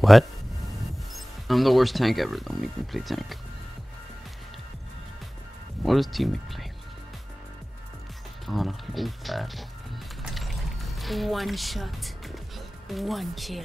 What? I'm the worst tank ever. Don't make me play tank. What does teammate play? Oh no, go fast. One shot, one kill.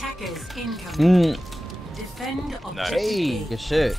Attackers incoming. Mm, Defend objective Nice. hey, A. good shit.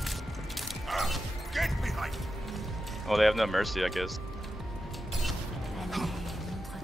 Oh, they have no mercy, I guess.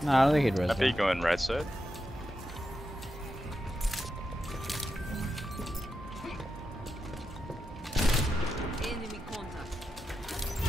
Nah, I don't think he'd I rest. think going right side.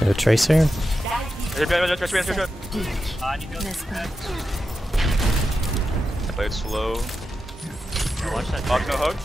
A tracer? I played slow. Fox no hug.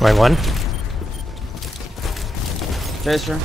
Line one? Tracer.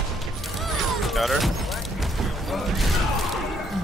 Got her.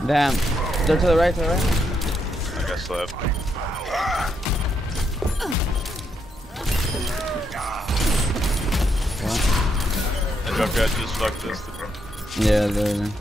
Damn. They're to the right, to the right. I got slapped. And drop guys just fucked this. Yeah, they're.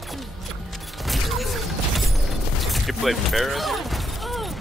You play fair right here?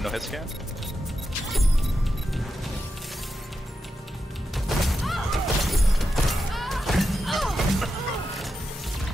No hit scan?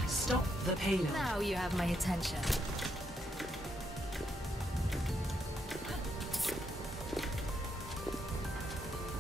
Stop the payload. Now you have my attention.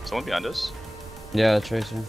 Someone behind us? Yeah, Tracer.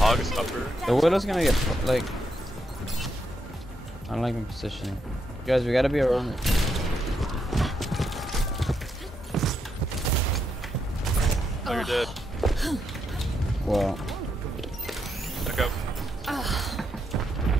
Hog is upper. The Widow's gonna get like. I don't like my positioning. Guys, we gotta be around it. Oh, you're dead. Well, Look up.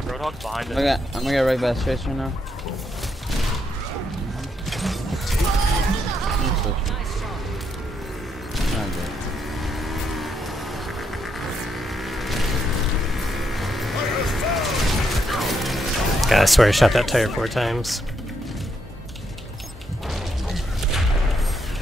Roadhog's behind I'm gonna, I'm gonna get right past Tracer now. I'm. Not good. God, I swear I shot that tire four times.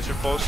Is your pulse?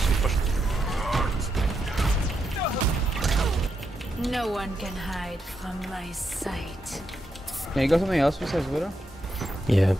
No one can hide from my sight. Can you go something else besides Widow? Yeah.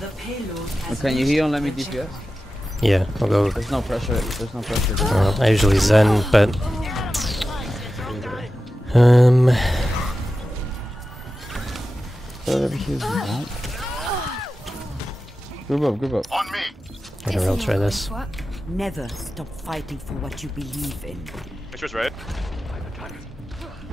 The payload has Or can you reached heal and let me the DPS? Yeah, I'll go. There's no pressure. There's no pressure. Well, I usually Zen, but. Um. Whatever he is about. Group up, group up. I can real try this. Never stop fighting for what you believe in. Make sure it's right.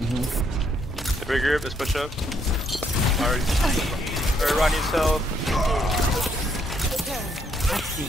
The big group, let's push up. Alright. Alright, Ron needs help. That's. You're.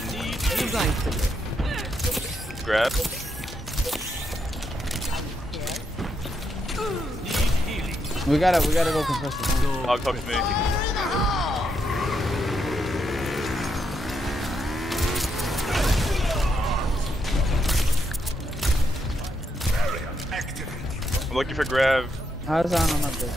Grab. We gotta, we gotta go compressor. Hog talk to me. I'm looking for grab. How does that not good?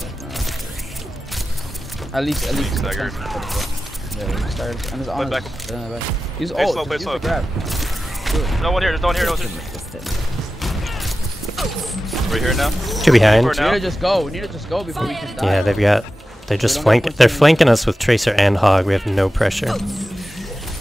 At least, at least. Yeah, he started. And his arms. back. Yeah, back. Use Play ult. slow, play use slow. the grab. No one here, there's no one here, no one here. Right here now. Two behind. We need to just go. We need to just go before we can die. Yeah, they've got. They just don't flank. have much They're time. flanking us with Tracer and Hog. We have no pressure.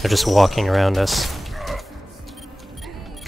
They're just walking around us.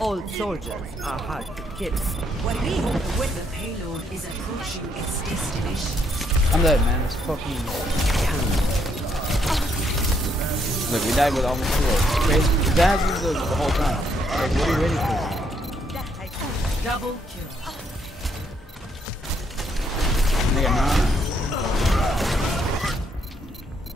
All soldiers are hard to kills. What we hope to The payload is approaching its destination. I'm dead, man. It's fucking. Look, we died with almost two ults. Crazy. The dad used the, the whole time. Like, what are you waiting for? Double kill. Nigga, nah.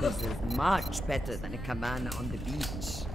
This is much better than a cabana on the beach.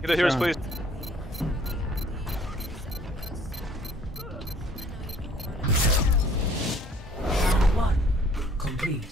Get the heroes, Sure. please. Round one. Complete.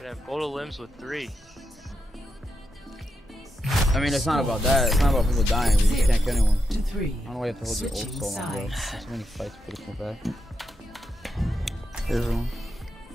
We have Golden Limbs with three. I mean, it's not about that. It's not about people dying. We just can't kill anyone. To three. I don't know why you have to hold your ult Switching so long, bro. sides. There's so many fights people come back. Here's one.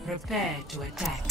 Prepare to attack.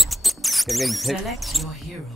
They're getting picked. Select your hero.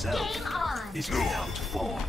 True self is without form.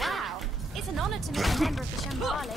Wow, it's an honor to meet a member of the Shambali.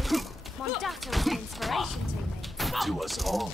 Mondatta was an inspiration to me. To us all,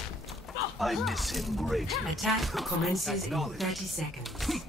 I miss him greatly. Attack commences in 30 seconds.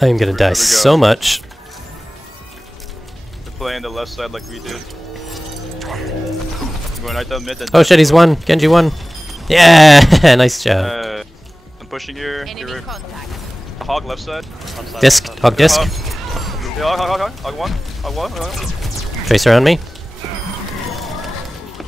I am gonna die go. so much. They're playing the left side like we did. Going right mid Oh shit, he's won. Genji won. Yeah, nice job. Uh, I'm pushing here. Here, contact. hog left side. Left side, Disc, left side. hog disc. Hog. Yeah, hog, hog, hog, hog one. Hog one. Hog one. Tracer on me.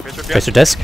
Tracer, yeah. Tracer disc.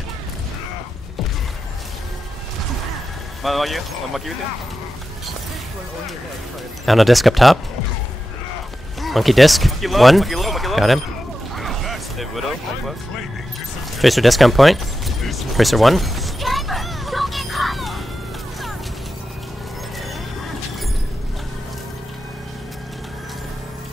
I'm on you. I'm on you. Ana disc up top. Monkey disc. Monkey low. One. Monkey low. Monkey low. Got him. Widow. Tracer disc on point. Tracer one.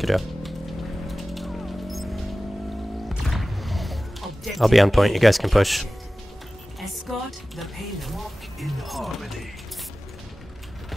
Good job. I'll be on point. You guys can push.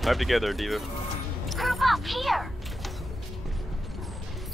Vibe together, Diva. Group up here.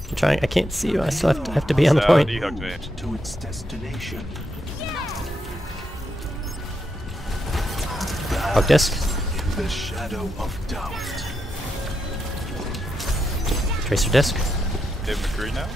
I'm trying. I can't see you. I still have to, I have to be on the Sound, point. he. To its destination. Hog disc. In the shadow of doubt. Tracer disc. They McCree now.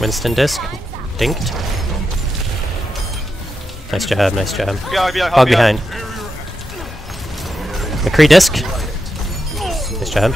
Winston disc. Dinked. Nice job. Nice job. Behind, behind, Hog behind. McCree disc. Nice job.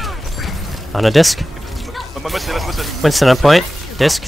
Ana disc. I'm missing, I'm missing. Winston on point. Disc.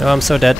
Oh, I'm so dead.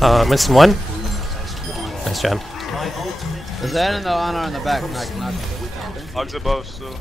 Uh, Winston one. Nice job. Is that in the Ana in the back? Knock, knock. Hog's above, so.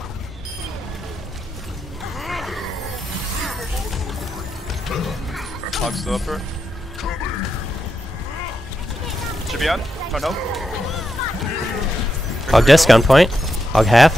Hog's still upper. Should be on. Oh no. Hog disc on point. Hog half.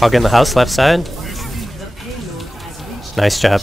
Hog in the house, left side. Nice job.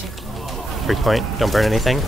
Three point. Don't burn anything.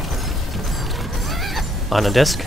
Ana disc.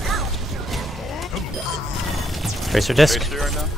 Tracer disc. Tracer.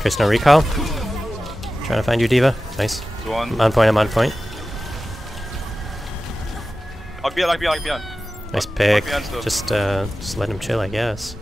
Tracer no recall. Trying to find you, Diva. Nice. One. I'm on point, I'm on point. I'll be on, I'll be on, I'll be on. Nice pick. still. Just, uh, just let him chill, I guess.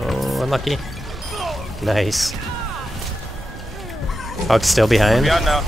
Oh, unlucky. Nice. Hog's still behind. Be on now.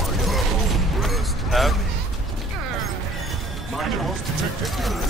No.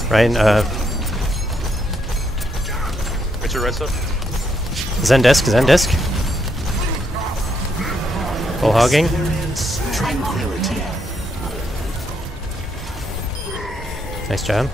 Ryan, uh, Get your red stuff. Zen disc, Zendisk. Full hogging. Nice job.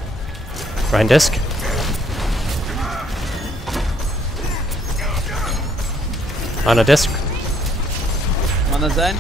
Ryan disc. Ana disc. On the Zen.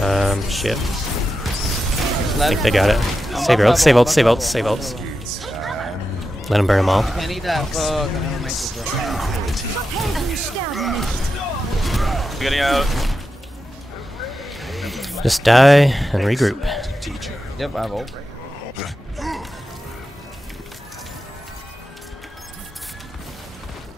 Um, shit. I think they got it. Save your ults, save ults, save ults, save ults. Let him burn them all. Can't eat that. Fuck. I never make it, bro. Getting out. Just die and regroup. Yep, I have ult.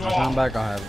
I'll come back, I'll have it.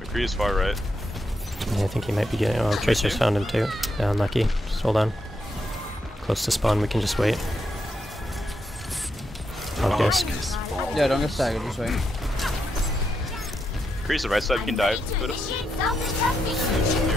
McCree is far right. Yeah, I think he might be getting. Oh, Tracer's found him too. Yeah, unlucky. Just hold on. Close to spawn, we can just wait. Hog disc. Yeah, don't get staggered, just wait. McCree's the right side, you can dive. Put. You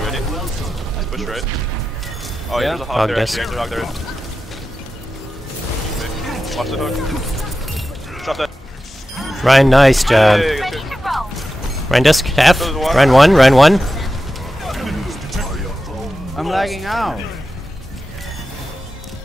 ready? Let's push right. Oh, yeah, Yeah. there's a hog, Hog there. disc. Actually, there's a hog there. Watch the hook. Drop that. Ryan, nice job. Hey, good, good. Ryan disc, half. One. Ryan one, Ryan one. I'm lagging out.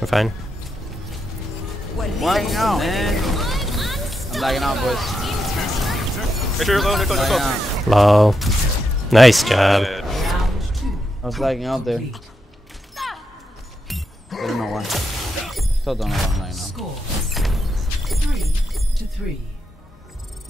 We're fine. Lagging out, man. I'm lagging out, boys. Make sure you're low, you're close, Lagging out. Lol. Nice job. I was lagging out there. I don't know why. Still don't know why I'm lagging out. Three to three.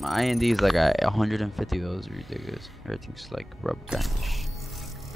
My IND is like at 150 those is ridiculous. Everything's like rub brandish.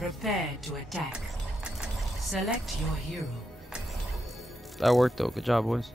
Prepare to attack. Select your hero. That worked though. Good job, boys.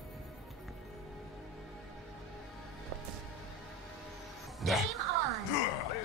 Please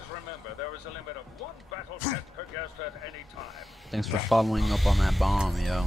remember, there is a limit of one battle net per guest at any time. Thanks for following up on that bomb, yo.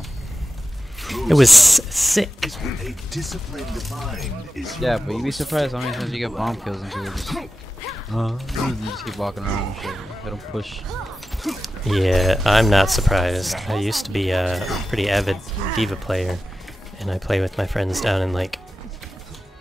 It was sick. Is when a disciplined mind is Yeah, but you'd be surprised how many times you get bomb kills and people just, uh, you just keep walking around and shit. They don't push. Yeah, I'm not surprised. I used to be a pretty avid Diva player, and I play with my friends down in like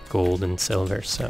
gold and silver, so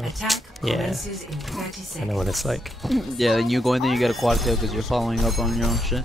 Yeah. commences in 30 seconds. I know what it's like. Yeah, and you go in there, you get a quad kill because you're following up on your own shit.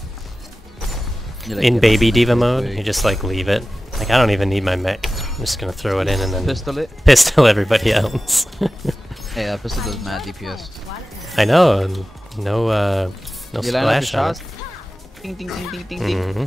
Like, In baby Diva mode, you just like leave it. Like I don't even need my mech. I'm just gonna throw it in and then Pistol it. pistol everybody else. Hey, that pistol does mad DPS. I know. and No, uh, no you land up your splash on shots. it. Ding ding ding ding ding ding. hmm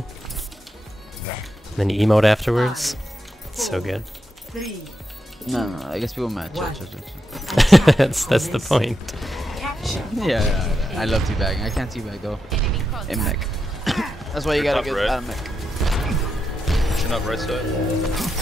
Then you emote afterwards. It's so good. Three. No, no, I guess people mad. Chill, One. chill, chill, chill. that's that's the point. Yeah, yeah, yeah, I love teabagging. I can't teabag though. In mech. That's why you gotta get out of mech. Pushing up right side.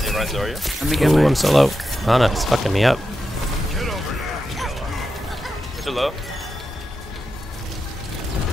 Yeah, right side, are you? Let me get Ooh, my. I'm so low. Ana, it's fucking me up. Is it low?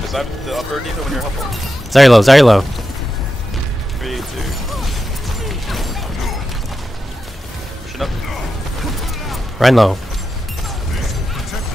Is that the upper default when you're helpful? Zarya low, Zarya low. Three, two. Pushing up. Ryan low.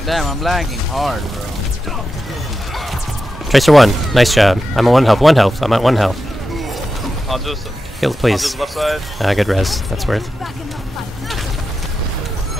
Damn, I'm lagging hard, bro. Tracer one. Nice job. I'm at one health. One health. I'm at one health. I'll just. Heal, please. just left. Ah, good res. That's worth.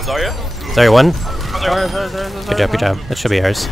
Zarya? Zarya one. Sorry, sorry, sorry, sorry, Good job, good job. That should be ours.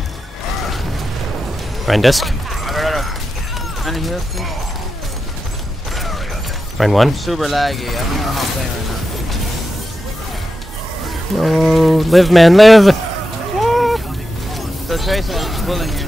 Ryan disc. No, no, no. Any heals, please? Ryan one. Super laggy. I don't know how I'm playing right now. Oh, live, man, live. So Tracer, I'm pulling you.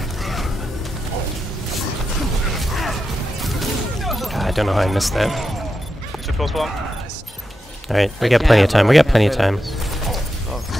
God, I don't know how I missed that. You should spawn. All right, we got plenty of time. We got plenty of time. play like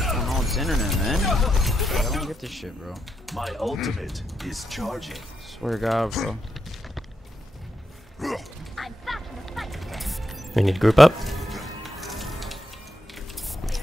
I don't know, it's internet, man. I don't get this shit, bro. My ultimate is charging. Swear to God, bro. I'm back in the fight. We need to group up.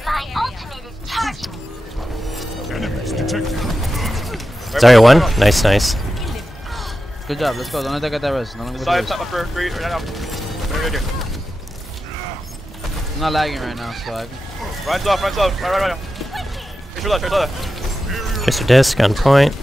My ultimate is charging. Zarya one. Nice, nice. Good job. Let's go. Don't let that get that rest. Don't let that get top rest. Upper, right here. I'm not lagging right now, so I can. Ryan's off, Ryan's off. Right, right, right. Face your left, face your left. Tracer disc on point.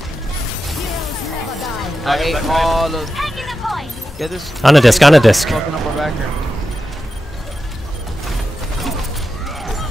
I ate all of. Taking the point. Get this. Ana disc, Ana disc. Fucking up our back here.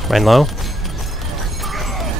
Ryan low.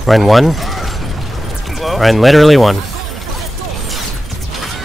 Ryan one. Low. Ryan literally one.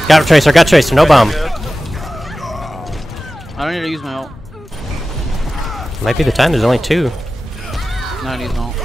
Got Tracer, got Tracer, no bomb. Good. I need to use my ult. Might be the time, there's only two. No, I need my ult.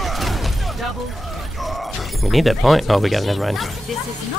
We need that point. Oh, we got it, never mind.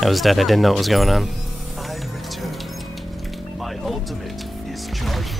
I was dead, I didn't know what was going on. I return. My ultimate is charging.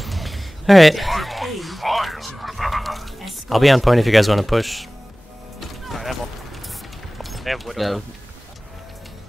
Alright. I'll be on point if you guys want to push. Alright, I have all. They have Widow. Yeah.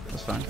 That's fine.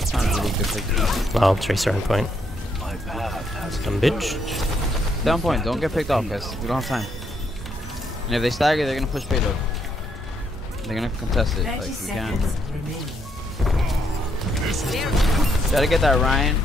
It's not really good pick. Well, Tracer on point. My Dumb bitch. Down point. Don't get picked off, guys. We don't have time. And if they stagger, they're gonna push payload. They're gonna contest it. Like we can. Gotta get that Ryan.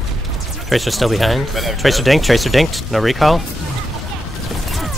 Tracer still behind. Tracer dinked, Tracer dinked. No recall.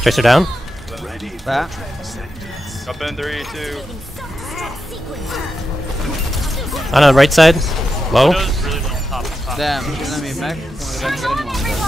Tracer down. Back. Up in three, two. On the right side. Low. Damn. You let me mech. Come on, we gotta get anyone with that.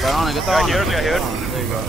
Get on it. Get Got on here, it. got here. There you go.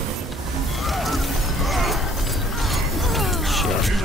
Shit.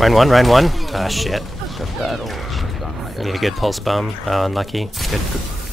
Ryan one, Ryan one. Ah, shit. Shut that ult. Shut down. Like We need a good pulse bomb. Uh, unlucky. Good,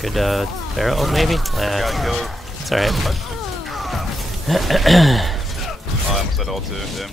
good uh, barrel ult maybe? Got Uh, it's alright. Oh, I almost had ult too. Damn.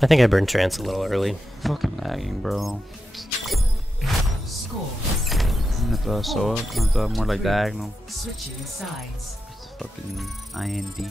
I think I burned trance a little early. Fucking lagging, bro. Score. I'm gonna throw a SOA. I'm gonna throw more like diagonal. Switching sides. It's fucking IND.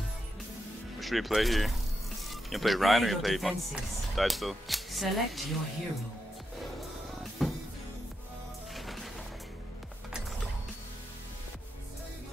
What should we play here? You gonna play Ryan or you Prepare play your defenses. Dive still? Select your hero.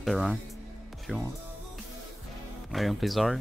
Play Ryan. If you want. Are you gonna play Zari?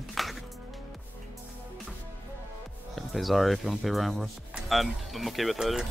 You can play Zari if you wanna play Ryan, bro. I'm, I'm okay with either.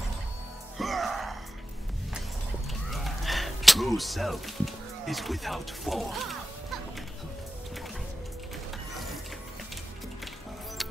True self is without form.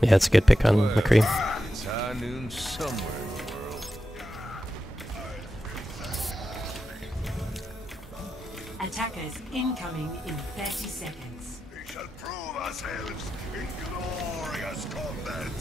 Yeah, it's a good pick on McCree. It's high noon somewhere in the world. Attackers incoming in 30 seconds. We shall prove ourselves in glorious combat.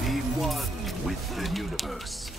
We won with the universe.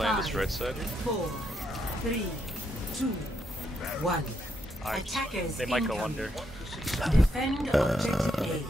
Playing this right side. Four, three, two, one. Attackers They might go under. Defend objective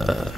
A.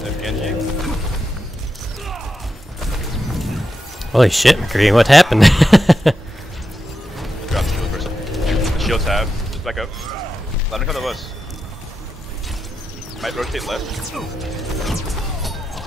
They have Genji. Holy shit, McCree, what happened? Drop the shield first. The shield's half. Just back up. Let him come to us. Might rotate left.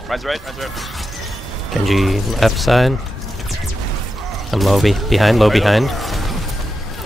Ryan's right, Ryan's right. Genji left side. I'm low be behind, low behind.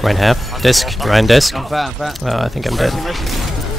Ryan half. Disc, Ryan disc. I'm fat, I'm fat. Oh, uh, I think I'm dead.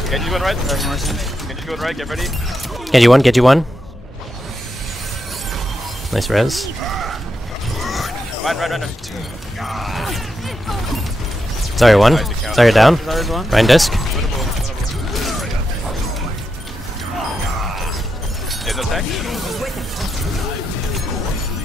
Genji's going right. Genji's going right, get ready. Genji one, Genji one. Nice res. Ryan, Ryan, Ryan. Zarya one. Sorry, down. Zari's one. Ryan disc. Winnable, winnable.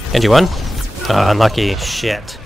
Yeah. Genji one. Uh, unlucky. Shit.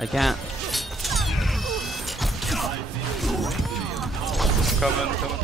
I can't. Coming, coming.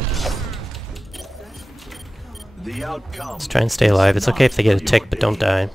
Let's try and stay alive. It's okay if they get a tick, but don't die.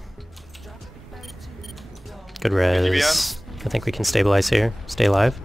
Good res. I think we can stabilize here. Stay alive.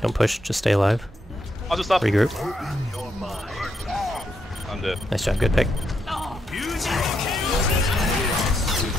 Don't push, just stay alive. I'll just stop. Regroup. I'm dead. Nice job, good pick.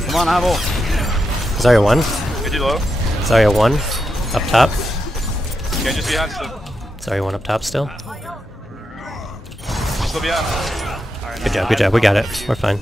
Come on, I have. Zarya 1. Genji low. Zarya 1. Up top. Genji's behind still. Zarya 1 up top still. She's still behind. Good job, good job. We got it. We're fine.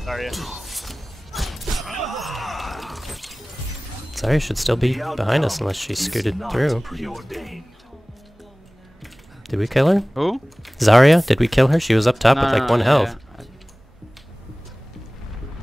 Zarya should still be behind us unless she scooted through. Did we kill her? Who? Zarya? Did we kill her? She was up top No, with like no, one yeah, health.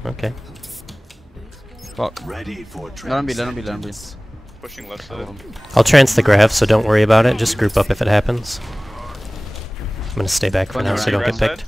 yeah. Okay. Fuck. Ready for Let him be, let him be, let him be. Pushing left side. Um, I'll trance the grav, so don't worry about it. Just group up if it happens. I'm gonna stay back for now so I don't get picked.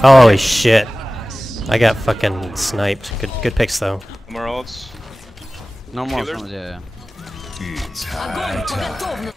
Holy shit. I got fucking sniped. Good good picks though. No more ults. No more Killers? summons, yeah, yeah. It's high time.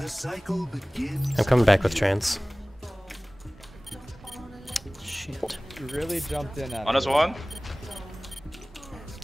The cycle begins. I'm coming back with trance. Shit. You really jumped in at On us one.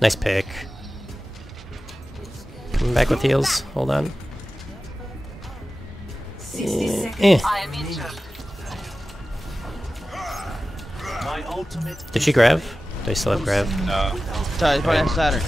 Nice pick. Coming back with heals. Hold on. 60 seconds. Eh. Did she grab? Do I still have grab? No. Sorry, he probably has Shatter.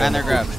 And they're grabbed.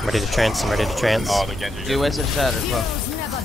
I'm ready to trance. I'm ready to trance. Oh, the Genji. You wasted Shatter, bro.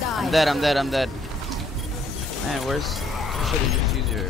I'm dead, I'm dead, I'm dead. Man, where's... Should've just used your...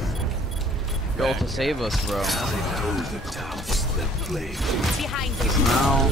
Your ult to save us, bro. the taps that. Now...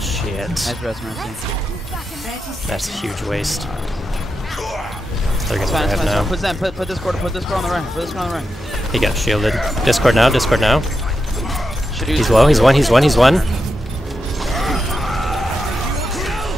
Shit. Nice rest, Mercy. That's a huge waste. They're It's gonna fine, it's fine. now. Put Zen, put, put Discord, put Discord on the right. Put Discord on the right. He got shielded. Discord now. Discord now. Should use He's low. He's one. He's one. He's one.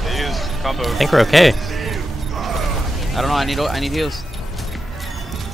They combo. I think we're okay. I don't know, I need, I need heals.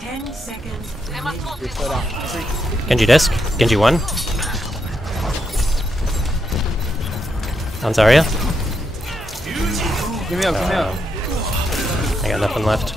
10 seconds. remaining. Genji disc. Genji one. On Zarya. Give me up, give me up. Uh, I got nothing left.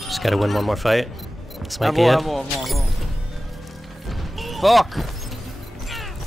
Just gotta win one more fight. This might Have be ult, it. have ult, have ult, have ult. Fuck!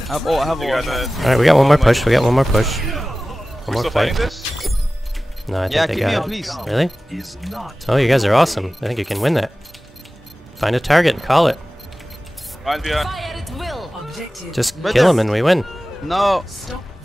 Have ult, have You got ult. that. Alright, we got one more push. We got one more push. We One more still fight. this? No, I think Yeah, they keep me got up, it. please. Really? Oh, you guys are awesome. I think you can win that. Find a target and call it. Ryan's behind. Uh, Fire at will. Objective. Just kill him and we win. No!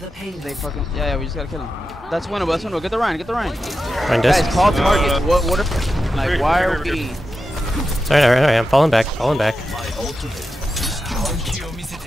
Stop the pain. They fucking, yeah, yeah, we just gotta kill him. That's winnable, that's winnable. Get the Ryan, get the Ryan. Find disc. Guys, call Uh, targets. What, what if, like, why are we... Sorry, alright, alright. I'm falling back. Falling back.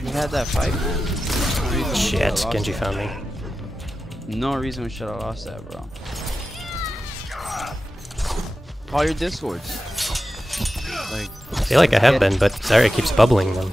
We had that fight. Shit. Genji found me. No reason we should have lost that, bro. Call your discords. Like, I feel like I have been, but Zarya keeps bubbling them.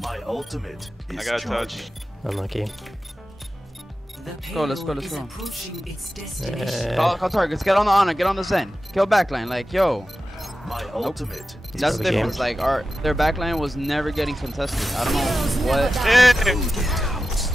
my ultimate is I got a charging. touch. Unlucky. The go, let's go, let's payload go. is approaching its destination. call, Uh, call targets. Get on the Ana. Get on the Zen. Kill backline. Like, yo. My ultimate is That's the the game. difference. Like, our their backline was never getting contested. I don't know what. Hey!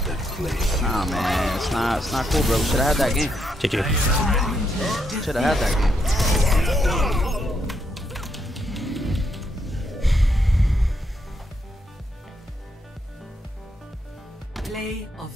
that flame. Nah, man. It's not. It's not cool, bro. Should have had that game. GG. Should have had that game.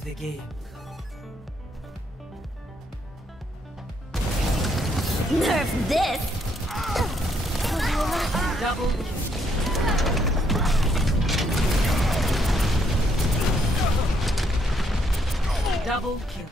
Of the game. Nerf this! Double Double kill.